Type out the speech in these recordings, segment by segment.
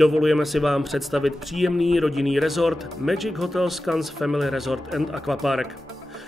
Dovolujeme si vám představit příjemný rodinný resort Magic Hotel Scans Family Resort and Aquapark.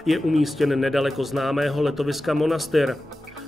Je umístěn nedaleko známého letoviska Monastyr.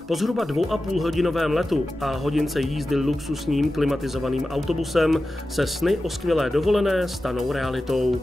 Po zhruba dvou a půl hodinovém letu a hodince jízdy luxusním klimatizovaným autobusem se sny o skvělé dovolené stanou realitou.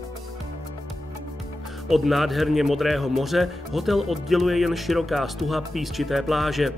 Od nádherně modrého moře hotel odděluje jen široká stuha písčité pláže.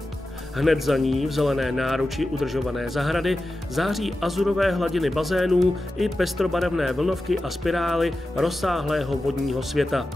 Hned za ní v zelené náruči udržované zahrady září azurové hladiny bazénů i pestrobarevné vlnovky a spirály rozsáhlého vodního světa.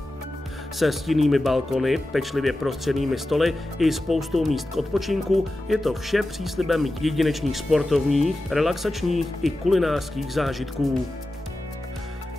Se stinnými balkony, pečlivě prostřenými stoly i spoustou míst k odpočinku je to vše příslibem jedinečných sportovních, relaxačních i kulinářských zážitků.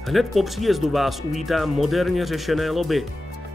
Hned po příjezdu vás uvítá moderně řešené lobby.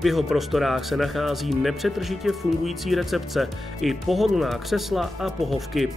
V jeho prostorách se nachází nepřetržitě fungující recepce i pohodlná křesla a pohovky.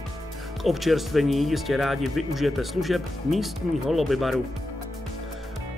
K občerstvení jistě rádi využijete služeb místního lobbybaru.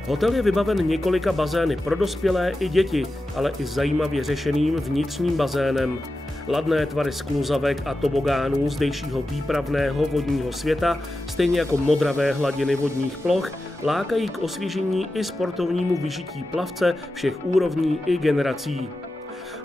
Hotel je vybaven několika bazény pro dospělé i děti, ale i zajímavě řešeným vnitřním bazénem. Ladné tvary skluzavek a tobogánů zdejšího výpravného vodního světa, stejně jako modravé hladiny vodních ploch, lákají k osvěžení i sportovnímu vyžití plavce všech úrovní i generací.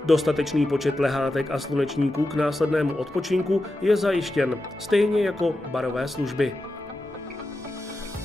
Dostatečný počet lehátek a slunečníků k následnému odpočinku je zajištěn, stejně jako barové služby.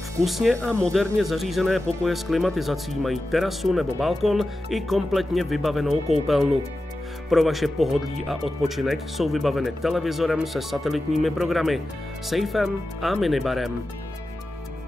Vkusně a moderně zařízené pokoje s klimatizací mají terasu nebo balkon i kompletně vybavenou koupelnu. Pro vaše pohodlí a odpočinek jsou vybaveny televizorem se satelitními programy, sejfem a minibarem.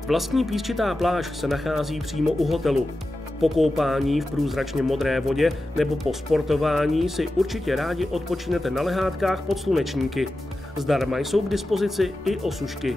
Vlastní písčitá pláž se nachází přímo u hotelu. Po koupání v průzračně modré vodě nebo po sportování si určitě rádi odpočinete na lehátkách pod slunečníky. Zdarma jsou k dispozici i osušky.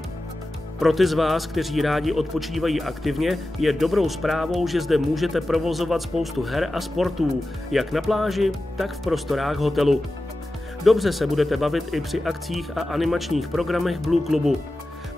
Pro ty z vás, kteří rádi odpočívají aktivně, je dobrou zprávou, že zde můžete provozovat spoustu her a sportů, jak na pláži, tak v prostorách hotelu. Dobře se budete bavit i při akcích a animačních programech Blue Clubu.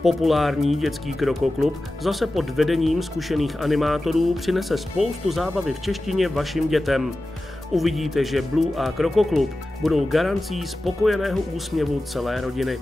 Populární dětský krokoklub zase pod vedením zkušených animátorů přinese spoustu zábavy v češtině vašim dětem. Uvidíte, že Blue a Krokoklub budou garancí spokojeného úsměvu celé rodiny.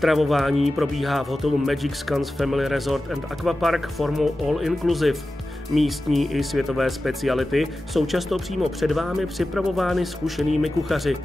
Stravování probíhá v hotelu Magic Scans Family Resort and Aquapark formou All Inclusive. Místní i světové speciality jsou často přímo před vámi připravovány zkušenými kuchaři.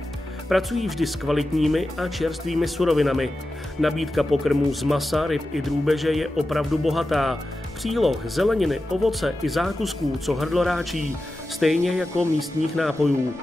Pracují vždy s kvalitními a čerstvými surovinami. Nabídka pokrmů z masa, ryb i drůbeže je opravdu bohatá. Příloh, zeleniny, ovoce i zákusků, co hrdlo ráčí, stejně jako místních nápojů.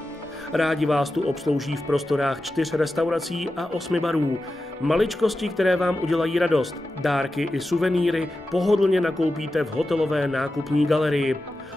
Rádi vás tu obslouží v prostorách čtyř restaurací a osmi barů. Maličkosti, které vám udělají radost, dárky i suvenýry pohodlně nakoupíte v hotelové nákupní galerii.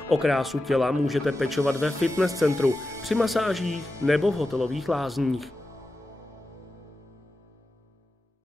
O krásu těla můžete pečovat ve fitness centru, při masážích nebo v hotelových lázních.